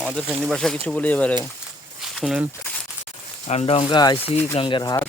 আমাদের ফ্রেন্ডি ভাষা কিছু বলি এবারে। শুনেন আন্ডা অঙ্কা আইসি গঙ্গার হাত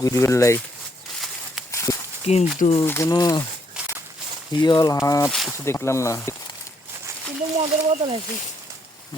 গুড়িবেল্লাই কিন্তু কোনো হিয়ল হাঁপ কিছু দেখলাম না। কিন্তু মদের বোতল আছে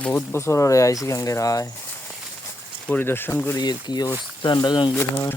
বহুত বছর আরে আইসি গঙ্গের হায় পরিদর্শন করি কি অবস্থা আন্ডা গঙ্গের হার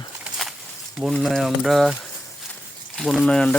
বন্যায় আমরা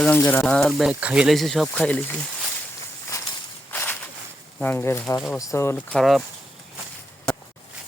গঙ্গের হার ব্যাগ খাইয়ে লাইছে সব খাইয়ে লাইছে গঙ্গের হার অবস্থা অনেক খারাপ।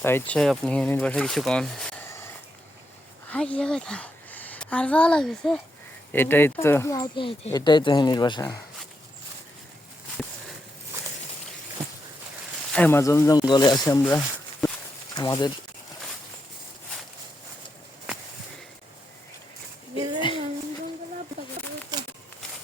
তাই আপনি ভাষায় কিছু কন আর ভালো লাগছে এটাই তো এটাই তো হিন্দির ভাষা অ্যামাজন জঙ্গলে আছি আমরা। আমাদের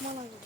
만원이